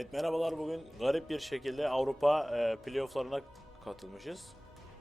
Evet merhabalar bugün garip bir şekilde Avrupa e, playofflarına katılmışız.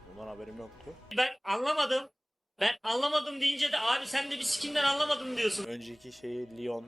Bundan haberim yoktu. Ben anlamadım. Ben anlamadım deyince de abi sen de bir sikinden anlamadım diyorsun. Önceki şeyi Lyon,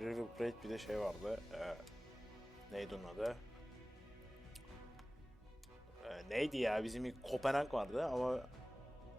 River Plate bir de şey vardı. E, neydi onun adı? E, neydi ya bizim ilk Kopenhag vardı ama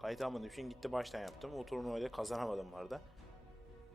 kayıt almadığım için gitti baştan yaptım. O turnuvayı da kazanamadım vardı.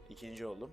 İkinci oldum.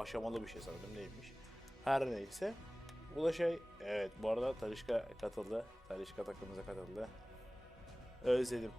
Aşamalı bir şey sanırım neymiş. Her neyse. Bu da şey, evet bu arada Talişka katıldı. Talişka takımımıza katıldı. Özledim.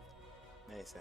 Neyse.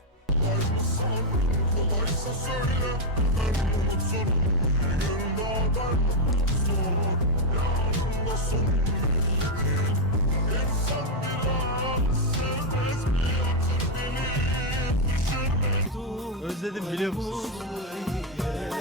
Özledim biliyor musun?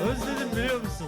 Özledim biliyor musun?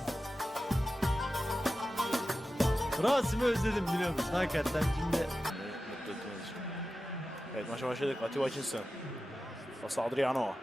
Rasim'i özledim biliyor musun? Hakikaten şimdi Mutlu. Evet maça başladık. Atiba Hutchinson. Pas Adriano.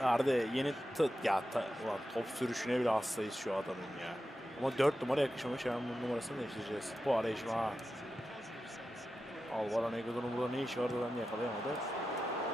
Nerede? Yeni t- ya ta- ulan top sürüşüne bile hastayız şu adamın ya. Ama 4 numara yakışmamış hemen bu numarasını değiştireceğiz. Bu arayışma ha. Alvaro Negredo'nun burada ne işi vardı ben yakalayamadı.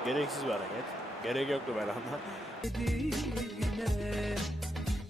Gereksiz bir hareket. Gerek yoktu Belanda.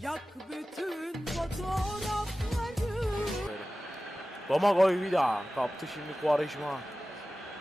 Yak bütün fotoğrafları. Domagoy bir daha. Kaptı şimdi Quaresma.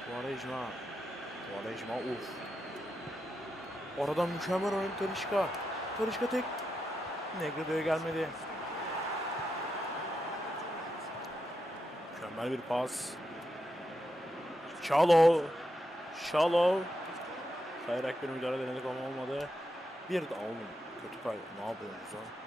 Quaresma. Quaresma uf. Oradan mükemmel oyun Talişka. Talişka tek. Negredo'ya gelmedi. Mükemmel bir pas. Şalo. Şalo. Kayarak bir müdahale denedik ama olmadı. Bir de oğlum kötü kay. Ne yapıyorsunuz lan?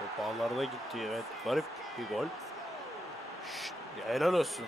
Top ağlarda gitti evet. Garip bir gol. Şşt, helal olsun.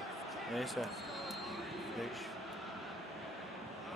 Neyse. Beş.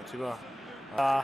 Atiba. Aa.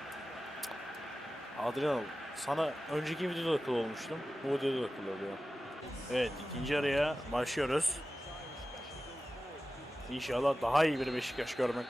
Adriano sana önceki videoda akıl olmuştum. Bu videoda akıl oluyor. Evet ikinci araya başlıyoruz. İnşallah daha iyi bir Beşiktaş görmek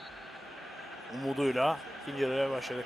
umuduyla ikinci araya başladık.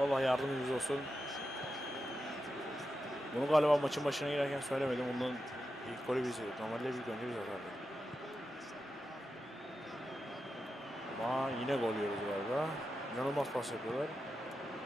Allah yardımcımız olsun. Bunu galiba maçın başına girerken söylemedim. Ondan ilk golü biz yedik. Normalde ilk önce biz atardık. Ama yine gol yiyoruz galiba. İnanılmaz pas yapıyorlar.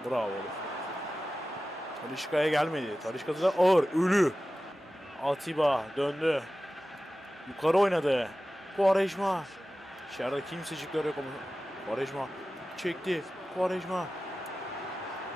Bravo oğlum. Gelmedi. Talişka da ağır, ölü. Atiba döndü. Yukarı oynadı. Quaresma. İçeride kimsecikler yok ama. Quaresma çekti. Quaresma.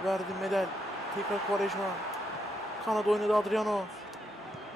Verdi medal. Tekrar Quaresma. Kanada oynadı Adriano.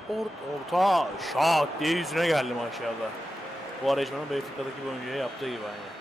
Or orta şak diye yüzüne geldi maşallah. Quaresma'nın Benfica'daki bir oyuncuya yaptığı gibi aynı.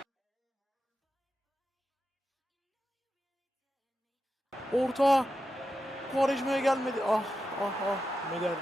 Orta. Quaresma'ya gelmedi. Ah ah ah. Meder.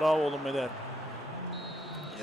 Bravo oğlum Meder.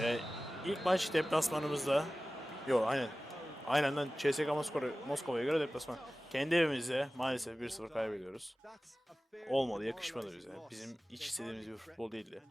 Ee, ilk maç deplasmanımızda. Yok aynen. Aynenden CSKA Moskova, Moskova'ya göre deplasman. Kendi evimizde maalesef 1-0 kaybediyoruz. Olmadı, yakışmadı bize. Bizim iç istediğimiz bir futbol değildi.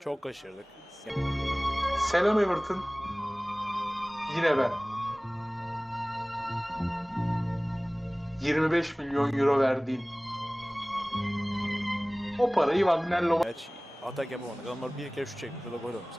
Çok kaçırdık. Selam Everton. Yine ben. 25 milyon euro verdiğim. O parayı Wagner Loma Gerçi atak yapamadık. Adamlar bir kere şu çekmiş, o da gol olmuş.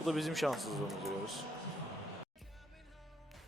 Bu da bizim şanssızlığımız diyoruz.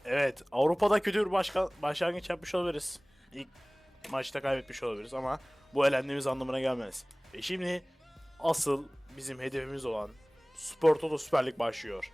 Evet, Avrupa'da kötü bir başka, başlangıç yapmış olabiliriz. İlk maçta kaybetmiş olabiliriz ama bu elendiğimiz anlamına gelmez. Ve şimdi asıl bizim hedefimiz olan Spor Toto Süper Lig başlıyor.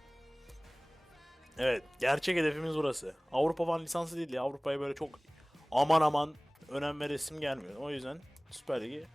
Evet, gerçek hedefimiz burası. Avrupa falan lisansı değil ya. Avrupa'ya böyle çok aman aman önem veresim gelmiyor. O yüzden Süper Ligi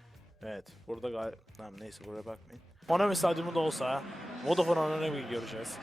Evet, burada gal tamam neyse buraya bakmayın. Konami stadyumu da olsa Vodafone bir göreceğiz.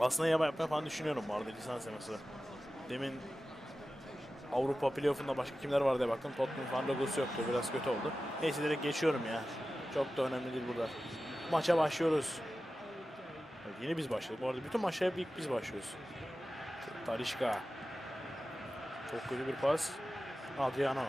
Aslında yama yapmayı falan düşünüyorum bu arada lisans teması. Demin Avrupa playoff'unda başka kimler var diye baktım. Tottenham falan logosu yoktu. Biraz kötü oldu. Neyse direkt geçiyorum ya. Çok da önemli değil burada. Maça başlıyoruz. Evet, yeni biz başladık. Bu arada bütün maça hep ilk biz başlıyoruz. Talişka. Çok kötü bir pas. Adriano.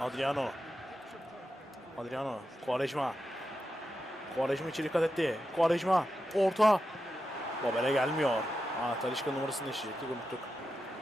Adriano. Adriano. Quaresma. Quaresma içeri dikkat etti. Quaresma. Orta. Babel'e gelmiyor. Aa Talişka numarasını değiştirecektik unuttuk.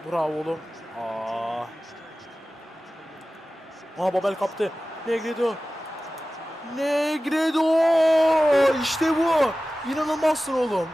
Bravo oğlum. Aa. Aa Babel kaptı. Negredo. Negredo! İşte bu. İnanılmazsın oğlum.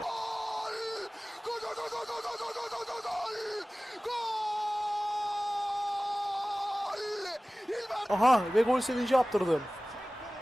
Aha ve gol sevinci yaptırdım.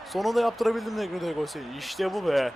Sonunda yaptırabildim Negredo'ya gol sevinci. İşte bu be.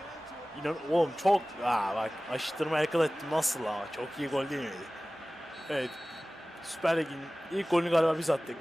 İnan oğlum çok aa bak aşıttırma yakın ettim nasıl ama çok iyi gol değil miydi? Evet. Süper Lig'in ilk golünü galiba biz attık.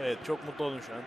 Evet çok mutlu oldum şu an.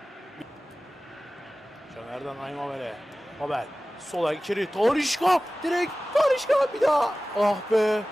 Caner'den Naim Haber'e. Haber. Sola içeri. Tarışka. Direkt. Tarışka bir daha. Ah be.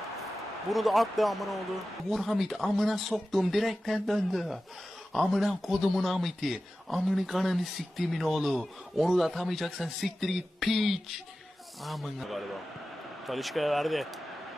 Bunu da at be aman oldu. Vurhamit amına soktum direkten döndü. Amına kodumun amiti. Amını kanını siktimin oğlu. Onu da atamayacaksan siktir git piç. Amına. Galiba. Talişka'ya verdi.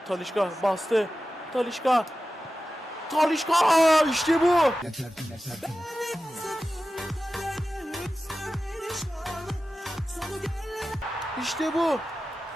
Talişka bastı. Talişka. Talişka işte bu. İşte bu.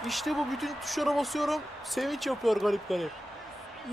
İşte bu. Bütün tuşlara basıyorum. Sevinç yapıyor garip garip.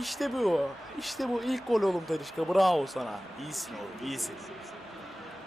İşte bu. İşte bu. İlk gol oğlum Talişka. Bravo sana. İyisin oğlum. iyisin.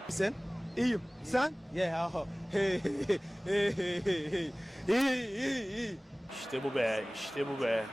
Sen? İyiyim. Sen? Yeah. Hey hey hey hey hey hey. İyi iyi iyi. İşte bu be. işte bu be.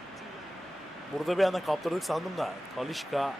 Burada bir anda kaptırdık sandım da. Talişka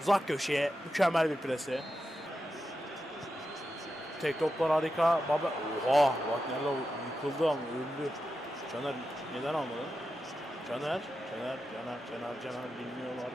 uzak köşeye mükemmel bir presi. Tek toplar harika. Baba oha bak nerede yıkıldı ama öldü. Caner neden almadı? Caner, Caner, Caner, Caner, Caner bilmiyorlar.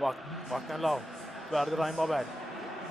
Bak, bak ne lav. Verdi Ryan Babel.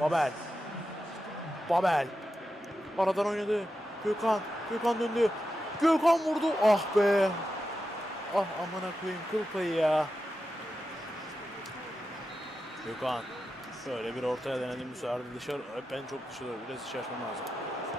Babel. Babel. Aradan oynadı. Gökhan, Gökhan döndü. Gökhan vurdu. Ah be. Ah amına koyayım kıl payı ya. Gökhan. Böyle bir ortaya denedim bu sefer de dışarı. Hep ben çok dışarı biraz dışarı lazım.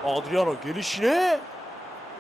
Adriano gelişine.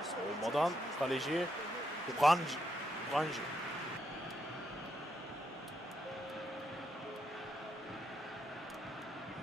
Savunmadan kaleci Ukanji. Ukanji.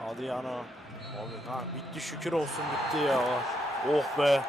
Adriano. Abi ha bitti şükür olsun bitti ya. Oh be.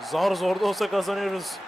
Zar zor da olsa kazanıyoruz.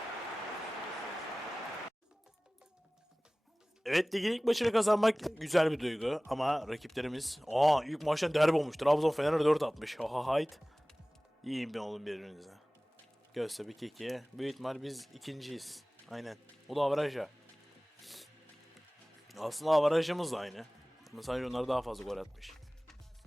Evet ligin ilk maçını kazanmak güzel bir duygu ama rakiplerimiz aa ilk maçtan derbi olmuş. Trabzon Fener'e 4 atmış. Ha hayt. Yiyin ben oğlum birbirinize. Göztepe 2 Büyük ihtimal biz ikinciyiz. Aynen. O da avaraj ya. Aslında avarajımız da aynı. Ama sadece onlar daha fazla gol atmış.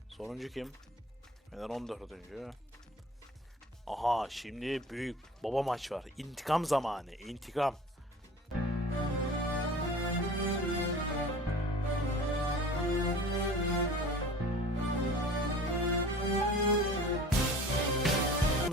Sonuncu kim? Fener 14. Aha şimdi büyük baba maç var. İntikam zamanı. İntikam.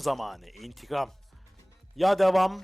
Zamanı. İntikam. Ya devam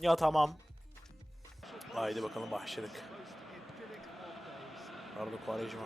ya tamam. Haydi bakalım başladık. Arda Quaresma.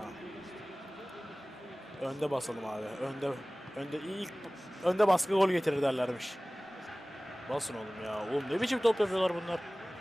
Önde basalım abi. Önde önde ilk önde baskı gol getirir derlermiş. Basın oğlum ya. Oğlum ne biçim top yapıyorlar bunlar?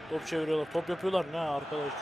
Top çeviriyorlar. Top yapıyorlar ne arkadaş?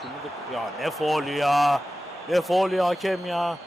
Ya ne faul ya. Ne faul ya hakem ya.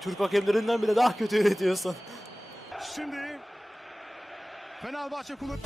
Türk hakemlerinden bile daha kötü üretiyorsun. Şimdi Fenerbahçe kulüp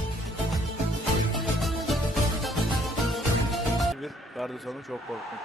bir sanırım çok korktum.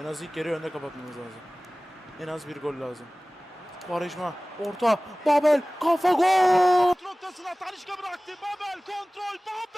En az ilk yarı önde kapatmamız lazım. En az bir gol lazım. Quaresma orta Babel kafa gol! noktasına Talişka bıraktı. Babel kontrol Babel!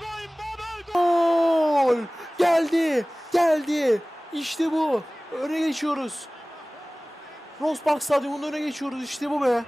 Rahim Babel Gol! Geldi! Geldi! İşte bu. Öne geçiyoruz. Rospark Stadyumu'nda öne geçiyoruz. İşte bu be.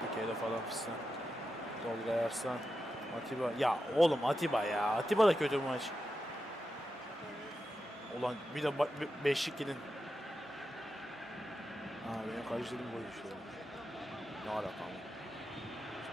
Türkiye'de falan fistan. Tolga Arslan. Atiba. Ya oğlum Atiba ya. Atiba da kötü bir maç. Ulan bir de beşlik gidin. Ha benim karıştırdığım gol işte. Ne alaka.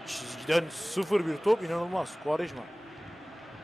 Çizgiden 0-1 top inanılmaz. Quaresma.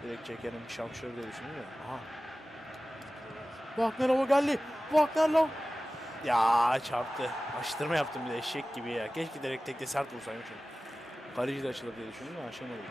Direkt çekerim şamşır diye düşündüm ya. Aha. Wagnerova geldi. Wagnerov. Ya çarptı. Aştırma yaptım bir de eşek gibi ya. Keşke direkt tekte sert vursaymışım. Kaleci de açılır diye düşündüm de aşamadık.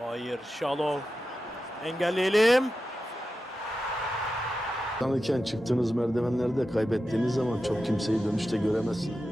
Hayır. Shalom. Engelleyelim. Tanırken çıktığınız merdivenlerde kaybettiğiniz zaman çok kimseyi dönüşte göremezsin.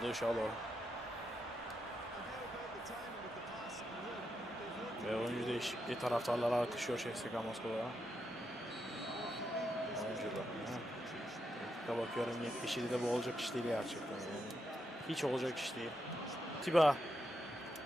Oldu Şalo. Ve oyuncu değişikliği taraftarlar alkışlıyor CSKA Moskova'ya. Oyuncular. Dakika bakıyorum 77'de bu olacak iş değil gerçekten yani. Hiç olacak iş değil. Atiba.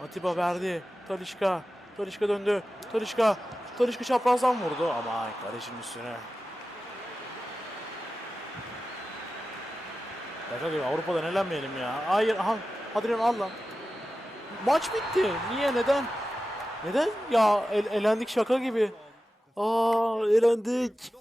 Atiba verdi. Talişka. Talişka döndü. Talişka. Talişka çaprazdan vurdu ama kalecinin üstüne. Şaka gibi Avrupa'dan elenmeyelim ya. Hayır aha Adrian al lan. Maç bitti. Niye neden? Neden? Ya el- elendik şaka gibi. Aa elendik.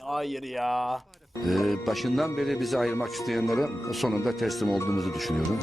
Hayır ya. Ee, başından beri bizi ayırmak isteyenlere sonunda teslim olduğumuzu düşünüyorum.